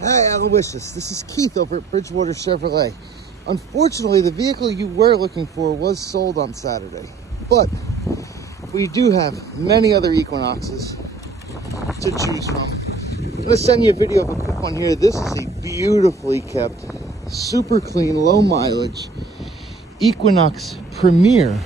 Hi, Aloysius. This is Keith over at Bridgewater Chevrolet. Unfortunately, the vehicle you were looking for was sold on Saturday, but we do have many other Equinoxes to choose from. I'm gonna send you a video of a quick one here. This is a beautifully kept, super clean, low mileage Equinox Premier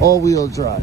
all-wheel drive.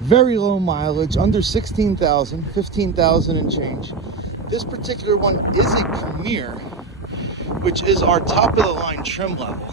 Very low mileage, under 16,000, 15,000 and change. This particular one is a Premier, which is our top of the line trim level.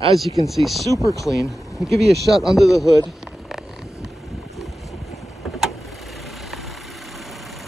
As you can see, super clean. I'll give you a shot under the hood.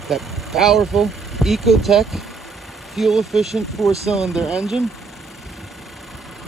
That powerful Ecotec fuel efficient four cylinder engine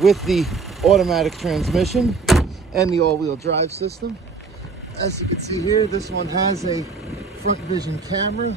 with the automatic transmission and the all-wheel drive system. As you can see here, this one has a front vision camera.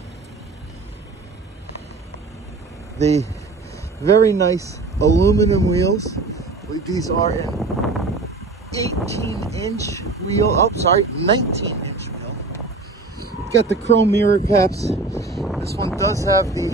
The very nice aluminum wheels. These are an 18 inch wheel. Oh, sorry, 19 inch wheel. Got the chrome mirror caps. This one does have the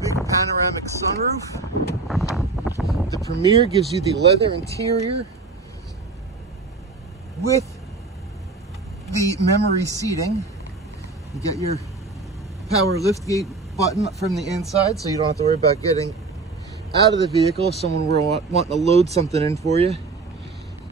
big panoramic sunroof. The Premier gives you the leather interior with the memory seating. You get your power lift gate button from the inside so you don't have to worry about getting out of the vehicle if someone were wanting to load something in for you.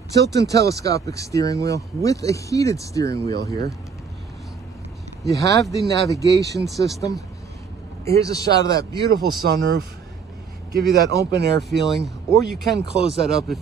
Tilt and telescopic steering wheel with a heated steering wheel here. You have the navigation system. Here's a shot of that beautiful sunroof. Give you that open air feeling, or you can close that up if,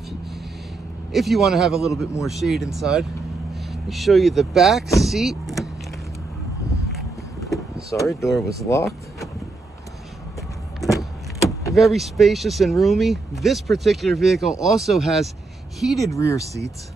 if you want to have a little bit more shade inside. Let me show you the back seat. Sorry, door was locked. Very spacious and roomy. This particular vehicle also has heated rear seats.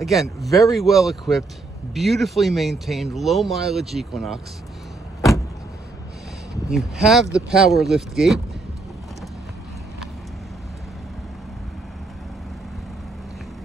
Again, very well equipped, beautifully maintained, low mileage Equinox. You have the power lift gate.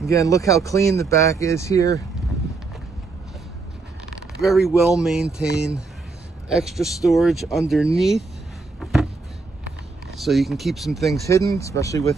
Again, look how clean the back is here. Very well maintained. Extra storage underneath. So you can keep some things hidden, especially with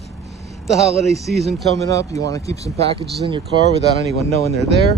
the holiday season coming up. You want to keep some packages in your car without anyone knowing they're there.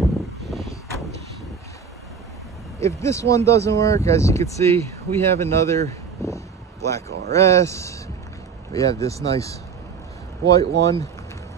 If this one doesn't work, as you can see, we have another black RS. We have this nice white one.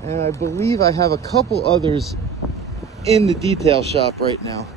And I believe I have a couple others in the detail shop right now.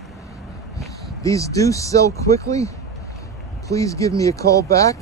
These do sell quickly. Please give me a call back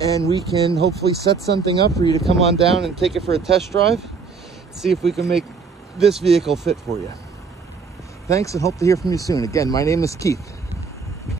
and we can hopefully set something up for you to come on down and take it for a test drive. See if we can make this vehicle fit for you. Thanks and hope to hear from you soon. Again, my name is Keith.